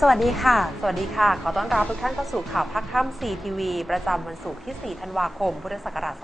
สวัสดีค่ะ สวัสดีค่ะ ขอต้อนรับทุกท่านเข้าสู่ข่าวพักค่ำ CTV ประจำวันศุกร์ที่ 4 ธันวาคม พุทธศักราช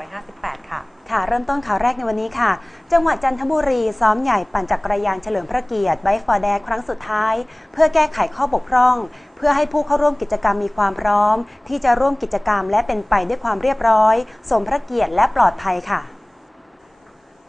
2558 ค่ะ ค่ะ เริ่มต้นข่าวแรกในวันนี้ค่ะ จังหวัดจันทบุรี ซ้อมใหญ่ปั่นจักรยานเฉลิมพระเกียรติไบฟอร์แดครั้งสุดท้าย เพื่อแก้ไขข้อบกพร่อง เพื่อให้ผู้เข้าร่วมกิจกรรมมีความพร้อม ที่จะร่วมกิจกรรมและเป็นไปด้วยความเรียบร้อย สมพระเกียรติและปลอดภัยค่ะ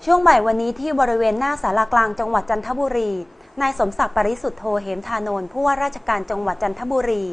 ช่วงบ่ายวันนี้ที่บริเวณหน้าศาลากลางจังหวัดจันทบุรี นายสมศักดิ์ปริสุทธโธเหมธานนท์ผู้ว่าราชการจังหวัดจันทบุรี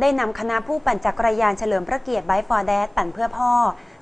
ได้นำคณะผู้ปั่นจักรยานเฉลิมพระเกียรติไบฟอร์แดดปั่นเพื่อพ่อ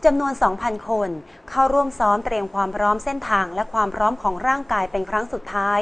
จำนวน 2,000 คน เข้าร่วมซ้อมเตรียมความพร้อมเส้นทางและความพร้อมของร่างกายเป็นครั้งสุดท้าย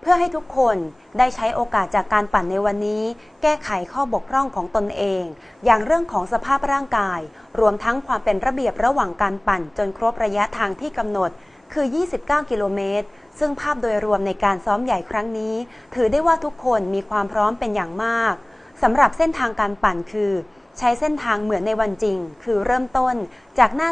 เพื่อให้ทุกคนได้ใช้โอกาสจากการปั่นในวันนี้ แก้ไขข้อบกพร่องของตนเอง อย่างเรื่องของสภาพร่างกาย รวมทั้งความเป็นระเบียบระหว่างการปั่นจนครบระยะทางที่กำหนดคือ 29 กิโลเมตร ซึ่งภาพโดยรวมในการซ้อมใหญ่ครั้งนี้ ถือได้ว่าทุกคนมีความพร้อมเป็นอย่างมากสำหรับเส้นทางการปั่นคือ ใช้เส้นทางเหมือนในวันจริง คือเริ่มต้น จากหน้า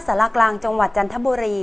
สารกลางจังหวัดจันทบุรี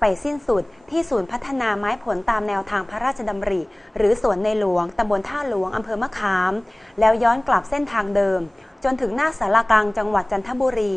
ไปสิ้นสุดที่ศูนย์พัฒนาไม้ผลตามแนวทางพระราชดำริ หรือสวนในหลวงตำบลท่าหลวงอำเภอมะขาม แล้วย้อนกลับเส้นทางเดิม จนถึงหน้าสารกลางจังหวัดจันทบุรี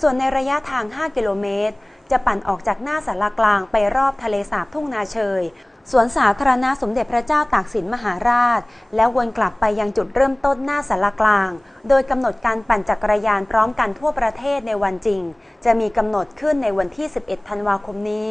ส่วนในระยะทาง 5 กิโลเมตร จะปั่นออกจากหน้าสารกลางไปรอบทะเลสาบทุ่งนาเชย สวนสาธารณะสมเด็จพระเจ้าตากสินมหาราช แล้ววนกลับไปยังจุดเริ่มต้นหน้าสารกลาง โดยกำหนดการปั่นจักรยานพร้อมกันทั่วประเทศในวันจริง จะมีกำหนดขึ้นในวันที่ 11 ธันวาคมนี้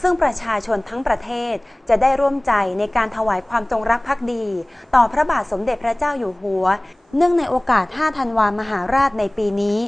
ซึ่งประชาชนทั้งประเทศจะได้ร่วมใจในการถวายความจงรักภักดี ต่อพระบาทสมเด็จพระเจ้าอยู่หัว เนื่องในโอกาส 5 ธันวามหาราชในปีนี้